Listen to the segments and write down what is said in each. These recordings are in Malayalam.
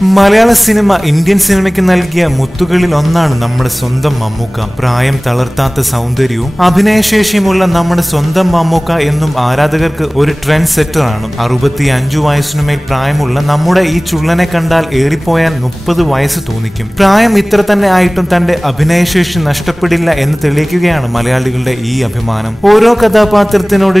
മലയാള സിനിമ ഇന്ത്യൻ സിനിമയ്ക്ക് നൽകിയ മുത്തുകളിൽ ഒന്നാണ് നമ്മുടെ സ്വന്തം മമ്മൂക്ക. പ്രായം തളർത്താത്ത സൗന്ദര്യവും അഭിനയശേഷിയുമുള്ള നമ്മുടെ സ്വന്തം മമ്മൂക്ക എന്നും ആരാധകർക്ക് ഒരു ട്രെൻഡ് സെറ്ററാണ് അറുപത്തി അഞ്ചു വയസ്സിനുമേൽ പ്രായമുള്ള നമ്മുടെ ഈ ചുള്ളനെ കണ്ടാൽ ഏറിപ്പോയാൽ മുപ്പത് വയസ്സ് തോന്നിക്കും. പ്രായം ഇത്ര തന്നെ ആയിട്ടും തന്റെ അഭിനയശേഷി നഷ്ടപ്പെടില്ല എന്ന് തെളിയിക്കുകയാണ് മലയാളികളുടെ ഈ അഭിമാനം. ഓരോ കഥാപാത്രത്തിനോട്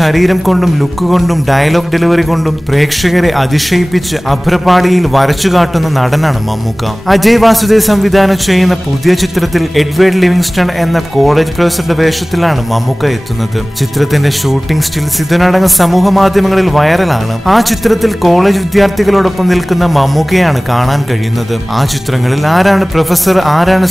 ശരീരം കൊണ്ടും ലുക്ക് കൊണ്ടും ഡയലോഗ് ഡെലിവറി കൊണ്ടും പ്രേക്ഷകരെ അതിശയിപ്പിച്ച് അഭ്രപാടിയിൽ വരച്ചു കാട്ടുന്ന നടനാണ് മമ്മൂക്ക. അജയ് വാസുദേവ് സംവിധാനം ചെയ്യുന്ന പുതിയ ചിത്രത്തിൽ എഡ്വേർഡ് ലിവിങ്സ്റ്റൺ എന്ന കോളേജ് പ്രൊഫസറുടെ വേഷത്തിലാണ് മമ്മൂക്ക എത്തുന്നത്. ചിത്രത്തിന്റെ ഷൂട്ടിംഗ് സ്റ്റിൽസ് ഇതിനടങ്ങ് സമൂഹ മാധ്യമങ്ങളിൽ വൈറലാണ്. ആ ചിത്രത്തിൽ കോളേജ് വിദ്യാർത്ഥികളോടൊപ്പം നിൽക്കുന്ന മമ്മൂക്കയാണ് കാണാൻ കഴിയുന്നത്. ആ ചിത്രങ്ങളിൽ ആരാണ് പ്രൊഫസർ ആരാണ്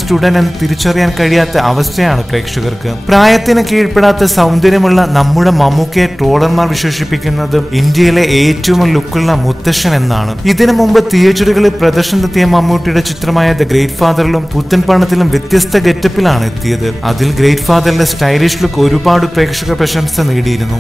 സ്റ്റുഡന്റ് എന്ന് തിരിച്ചറിയാൻ കഴിയാത്ത അവസ്ഥയാണ് പ്രേക്ഷകർക്ക്. പ്രായത്തിന് കീഴ്പ്പെടാത്ത സൗന്ദര്യമുള്ള നമ്മുടെ മമ്മൂക്കയെ ട്രോളർമാർ വിശേഷിപ്പിക്കുന്നത് ഇന്ത്യയിലെ ഏറ്റവും ലുക്കുള്ള മുത്തശ്ശൻ എന്നാണ്. ഇതിനു മുമ്പ് തിയേറ്ററുകളിൽ പ്രദർശനത്തെത്തിയ മമ്മൂട്ടിയുടെ ചിത്രമായ ദ ഗ്രേറ്റ് ഫാദറിലും പുത്തൻ പണത്തിലും വ്യത്യസ്ത ഗെറ്റപ്പിലാണ് എത്തിയത്. അതിൽ ഗ്രേറ്റ് ഫാദറിന്റെ സ്റ്റൈലിഷ് ലുക്ക് ഒരുപാട് പ്രേക്ഷക പ്രശംസ നേടിയിരുന്നു.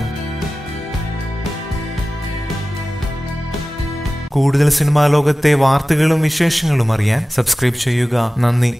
കൂടുതൽ സിനിമാ ലോകത്തെ വാർത്തകളും വിശേഷങ്ങളും അറിയാൻ സബ്സ്ക്രൈബ് ചെയ്യുക. നന്ദി.